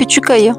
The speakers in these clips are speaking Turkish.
Küçük ayı.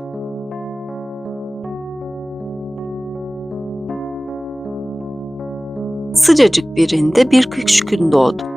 Sıcacık birinde bir kış gün doğdum.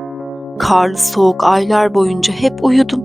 Karlı soğuk aylar boyunca hep uyudum.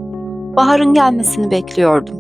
Baharın gelmesini bekliyordum.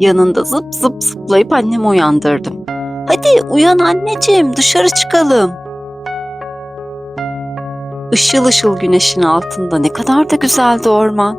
Yanında zıp zıp zıplayıp annemi uyandırdım. Hadi uyan anneciğim dışarı çıkalım. Işıl ışıl güneşin altında ne kadar da güzeldi orman.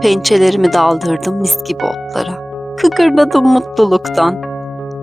Pençelerimi daldırdım mis gibi otlara. Kıkırdadım mutluluktan.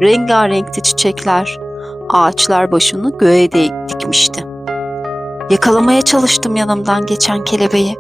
Rengarenkti çiçekler, ağaçlar başını göğe de dikmişti. Yakalamaya çalıştım yanımdan geçen kelebeği.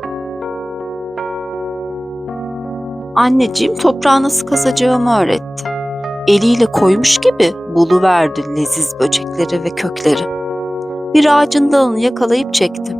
Anneciğim toprağı nasıl kazacağımı öğretti. Eliyle koymuş gibi buluverdi leziz böcekleri ve kökleri. Bir ağacın dalını yakalayıp çektim.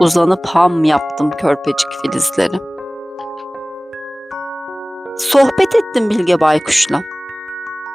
Uzanıp ham yaptım körpecik filizleri. Sohbet ettim Bilge Baykuş'la.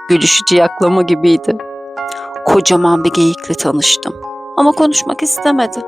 Gülüşü ciyaklama gibiydi. Kocaman bir geyikle tanıştım ama konuşmak istemedi.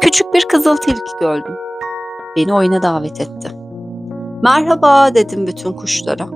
Küçük bir kızıl tilki gördüm. Beni oyuna davet etti. Merhaba dedim bütün kuşlara.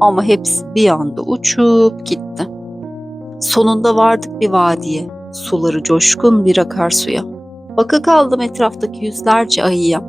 Ama hepsi bir anda uçup gitti. Sonunda vardık bir vadiye. Suları coşkun bir akarsuya. Bakı kaldım etraftaki yüzlerce ayıya.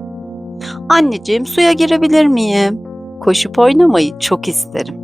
Anneciğim suya girebilir miyim? Koşup oynamayı çok isterim.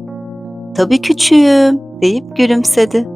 Tabii küçüğüm deyip gülümsedi.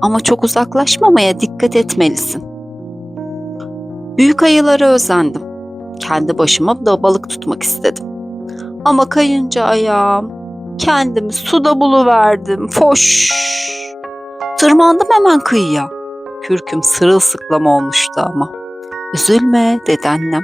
Ama çok uzaklaşmamaya dikkat etmelisin. Büyük ayılara özendim. Kendi başıma da balık tutmak istedim. Ama kayınca ayağım kendimi suda buluverdim. Foş! Tırmandım hemen kıyıya. Kürküm sırılsıklam olmuştu ama. Üzülme dedi annem.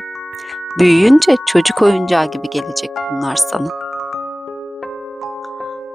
Büyüyünce çocuk oyuncağı gibi gelecek bunlar sana.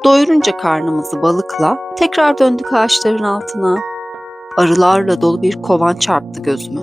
Doyurunca karnımızı balıkla tekrar döndük ağaçların altına. Arılarla dolu bir kovan çarptı gözüme.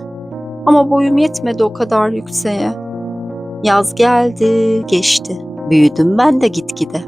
Ama boyum yetmedi o kadar yükseğe. Yaz geldi, geçti. Büyüdüm ben de gitgide.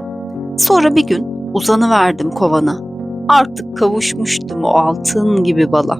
Sonra bir gün uzanıverdim kovana. Artık kavuşmuştum o altın gibi bala.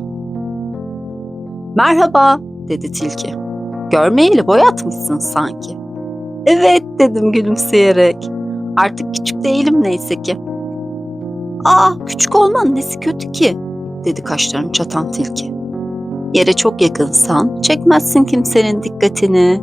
Merhaba dedi tilki. Görmeyeli boyatmışsın sanki. Evet dedim gülümseyerek. Artık küçük değilim neyse ki. Aa küçük olman nesi kötü ki? dedi kaşlarını çatan tilki. Yere çok yakınsan çekmezsin kimsenin dikkatini.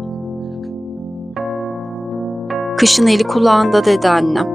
Kışın eli kulağında dedi annem.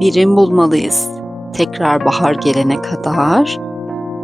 Birim bulmalıyız. Tekrar bahar gelene kadar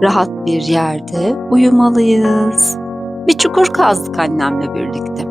rahat bir yerde uyumalıyız. Bir çukur kazdık annemle birlikte.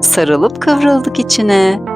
Sarılıp kıvrıldık içine.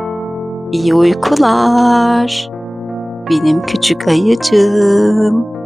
İyi uykular. Benim küçük ayıcığım.